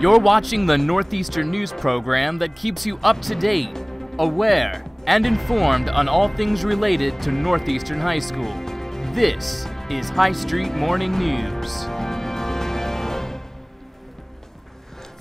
You're watching the Northeastern News program that keeps you up to date, aware, and informed on all things related to Northeastern High School. This is High Street Morning News.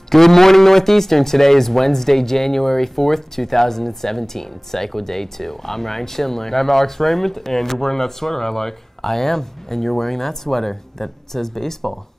Good morning, Northeastern. Today is Wednesday, January 4th, 2017, Cycle Day 2. I'm Ryan Schindler. I'm Alex Raymond, and you're wearing that sweater I like. I am, and you're wearing that sweater that says baseball,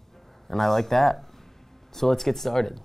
and I like that. So let's get started.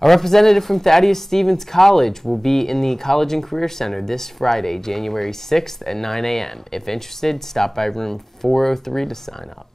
A representative from Thaddeus Stevens College will be in the College and Career Center this Friday, January 6th at 9 a.m. If interested, stop by room 403 to sign up.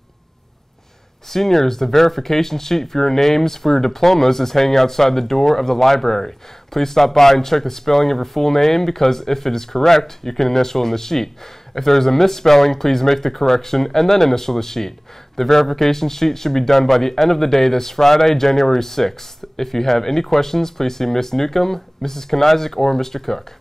Seniors, the verification sheet for your names for your diplomas is hanging outside the door of the library. Please stop by and check the spelling of your full name because if it is correct, you can initial in the sheet. If there is a misspelling, please make the correction and then initial the sheet. The verification sheet should be done by the end of the day this Friday, January 6th. If you have any questions, please see Ms. Newcomb, Mrs. Kanizik, or Mr. Cook.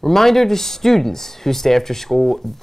Reminder to students who stay after school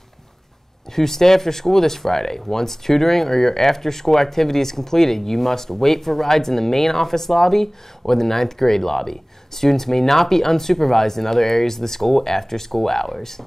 who stay after school this Friday. Once tutoring or your after school activity is completed, you must wait for rides in the main office lobby or the ninth grade lobby. Students may not be unsupervised in other areas of the school after school hours.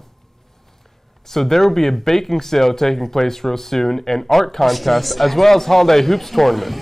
So there will be a baking sale taking place real soon, an art contest, as well as holiday hoops tournament.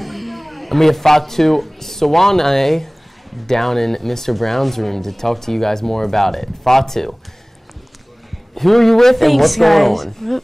And we have Fatu Sawane down in Mr. Brown's room to talk to you guys more about it. Fatu, who are you with and what's Thanks, going on?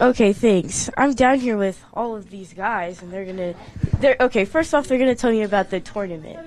Okay, thanks. I'm down here with all of these guys, and they're gonna. They're okay. First off, they're gonna tell me about the tournament.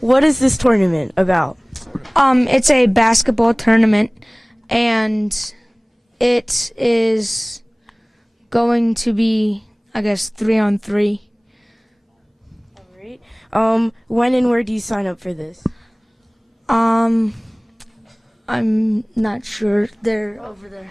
What is this tournament about? Um, it's a basketball tournament, and it is going to be, I guess, three on three. Alright. Um, when and where do you sign up for this? Um, I'm not sure. They're over there.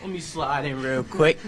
Let me slide in real quick.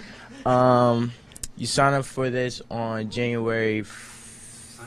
Um, you sign up for this on January. F-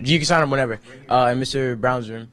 you can sign up whenever. Uh, in Mr. Brown's room.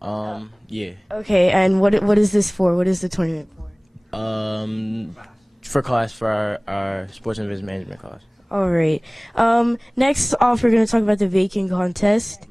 Um, yeah. Okay, and what what is this for? What is the tournament for? Um, for class for our, our sports and business management class. All right. Um, next off, we're gonna talk about the baking contest.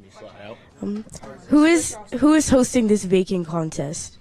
Um, who is who is hosting this baking contest?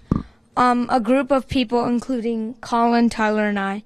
Um, a group of people, including Colin, Tyler, and I.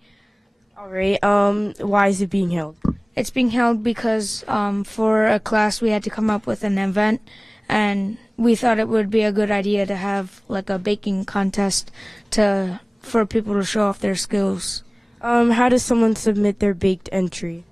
All right. Um, why is it being held? It's being held because um, for a class we had to come up with an event, and we thought it would be a good idea to have like a baking contest to for people to show off their skills. Um, how does someone submit their baked entry?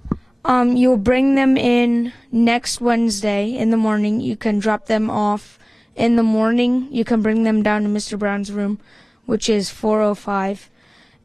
Um, you'll bring them in next Wednesday in the morning. You can drop them off in the morning. You can bring them down to Mr. Brown's room, which is 405,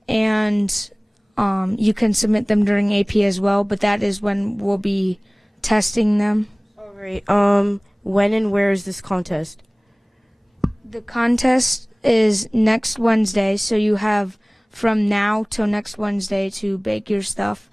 and um, you can submit them during AP as well. But that is when we'll be testing them. All right. Um, when and where is this contest? The contest is next Wednesday, so you have from now till next Wednesday to bake your stuff,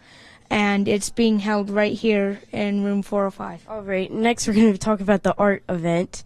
and it's being held right here in room 405. All right. Next, we're going to talk about the art event.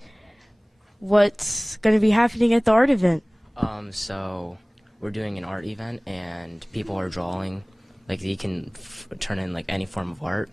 What's going to be happening at the art event? Um, so we're doing an art event, and people are drawing. Like you can f- turn in like any form of art,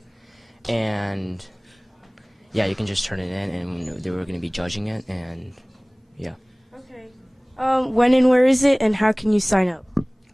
and yeah, you can just turn it in, and they were going to be judging it, and yeah, Okay. Um, when and where is it, and how can you sign up?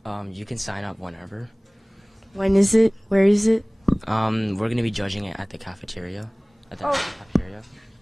um, you can sign up whenever. When is it? Where is it? Um, we're going to be judging it at the cafeteria. At the cafeteria.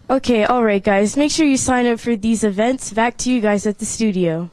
Okay, all right, guys. Make sure you sign up for these events. Back to you guys at the studio.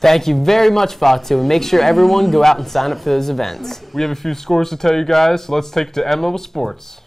Thank you very much, Fatu, and make sure everyone go out and sign up for those events. We have a few scores to tell you guys, so let's take it to M Mobile Sports.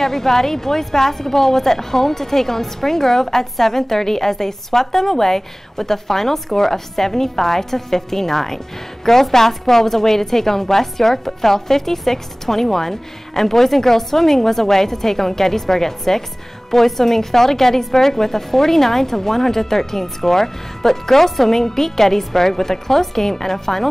Everybody. Boys basketball was at home to take on Spring Grove at 7:30 as they swept them away with a final score of 75 to 59. Girls basketball was away to take on West York but fell 56 to 21, and boys and girls swimming was away to take on Gettysburg at 6. Boys swimming fell to Gettysburg with a 49 to 113 score, but girls swimming beat Gettysburg with a close game and a final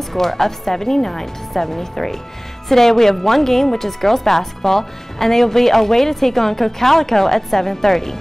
score of 79 to 73. Today we have one game, which is girls basketball, and they will be away to take on Cocalico at 7:30.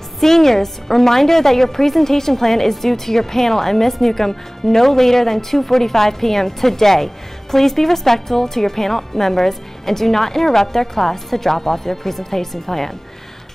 Seniors, reminder that your presentation plan is due to your panel and Ms. Newcomb no later than 2.45 p.m. today. Please be respectful to your panel members and do not interrupt their class to drop off your presentation plan.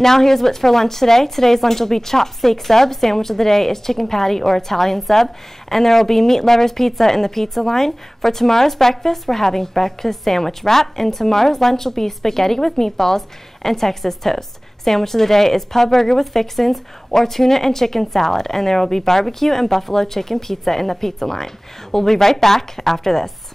Now here's what's for lunch today. Today's lunch will be chopped steak sub. Sandwich of the day is chicken patty or Italian sub. And there will be meat lovers pizza in the pizza line. For tomorrow's breakfast, we're having breakfast sandwich wrap. And tomorrow's lunch will be spaghetti with meatballs and Texas toast. Sandwich of the day is pub burger with fixins or tuna and chicken salad. And there will be barbecue and buffalo chicken pizza in the pizza line. We'll be right back after this.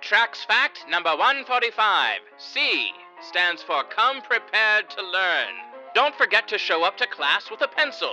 Tracks fact number 145. C stands for Come Prepared to Learn. Don't forget to show up to class with a pencil.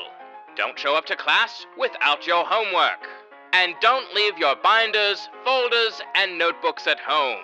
Don't show up to class without your homework. And don't leave your binders, folders, and notebooks at home.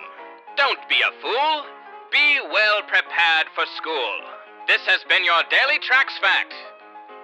Don't be a fool. Be well prepared for school. This has been your Daily Tracks Fact.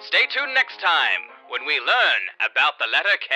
Stay tuned next time when we learn about the letter K.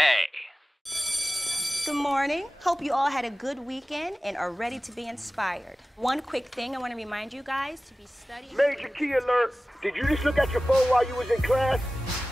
Good morning. Hope you all had a good weekend and are ready to be inspired. One quick thing I want to remind you guys to be studying. Major key alert. Did you just look at your phone while you was in class?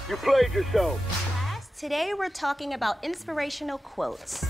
You played yourself. Today we're talking about inspirational quotes.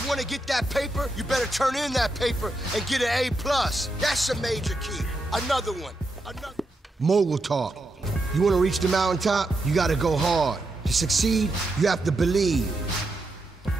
You want to get that paper? You better turn in that paper and get an A plus. That's a major key. Another one. Another. Mogul talk. You want to reach the mountaintop? You got to go hard. To succeed, you have to believe.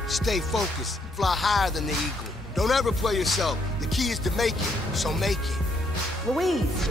Stay focused. Fly higher than the eagle. Don't ever play yourself. The key is to make it. So make it. Louise.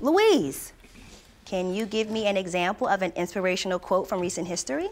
Louise, can you give me an example of an inspirational quote from recent history?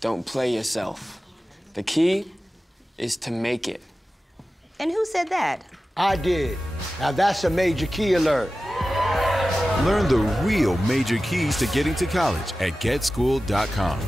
Don't play yourself. The key is to make it. And who said that? I did. Now that's a major key alert. Learn the real major keys to getting to college at getschool.com.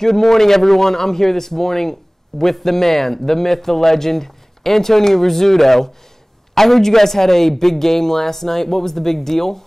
Good morning, everyone. I'm here this morning with the man, the myth, the legend, Antonio Rizzuto. I heard you guys had a big game last night. What was the big deal?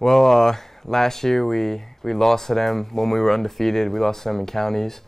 Well, uh, last year we, we lost to them when we were undefeated. We lost to them in counties.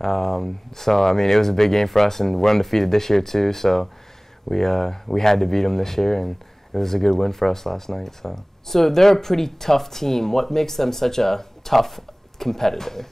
Um, so, I mean, it was a big game for us, and we're undefeated this year, too. So, we, uh, we had to beat them this year, and it was a good win for us last night. So, so they're a pretty tough team. What makes them such a tough competitor?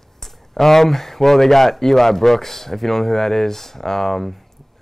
Um, well, they got Eli Brooks, if you don't know who that is. Um,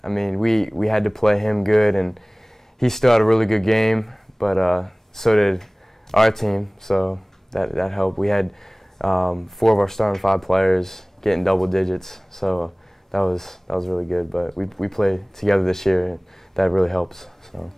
I mean, we, we had to play him good, and he still had a really good game, but uh, so did our team, so that, that helped. We had um, four of our starting five players getting double digits, so that was, that was really good. But we, we played together this year, and that really helps. So.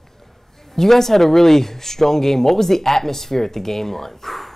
You guys had a really strong game. What was the atmosphere at the game like?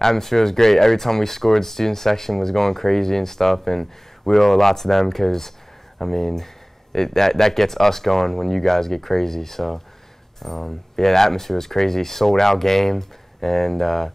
atmosphere was great. Every time we scored, the student section was going crazy and stuff, and we owe a lot to them because, I mean, it, that that gets us going when you guys get crazy. So, um, yeah, the atmosphere was crazy. Sold out game, and uh,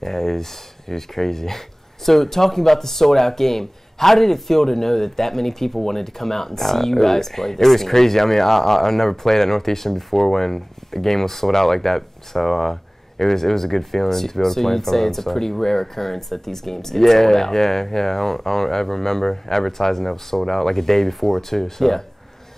yeah, it was it was crazy. So, talking about the sold out game, how did it feel to know that that many people wanted to come out and see uh, you guys play? This it was team? crazy. I mean, I, I I never played at Northeastern before when the game was sold out like that. So. Uh, it was it was a good feeling so, to be able so to play you'd from say them, it's so. a pretty rare occurrence that these games get yeah, sold out. Yeah, yeah, I don't, I don't ever remember advertising that was sold out like a day before too. So, yeah.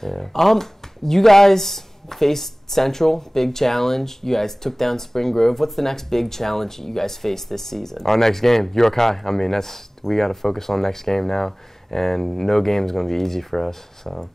Yeah. Um, you guys faced Central, big challenge. You guys took down Spring Grove. What's the next big challenge you guys face this season? Our next game, York High. I mean, that's we got to focus on next game now, and no game is going to be easy for us. So,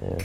yeah.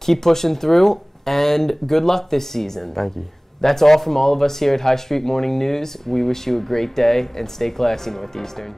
Keep pushing through, and good luck this season. Thank you. That's all from all of us here at High Street Morning News. We wish you a great day and stay classy, Northeastern.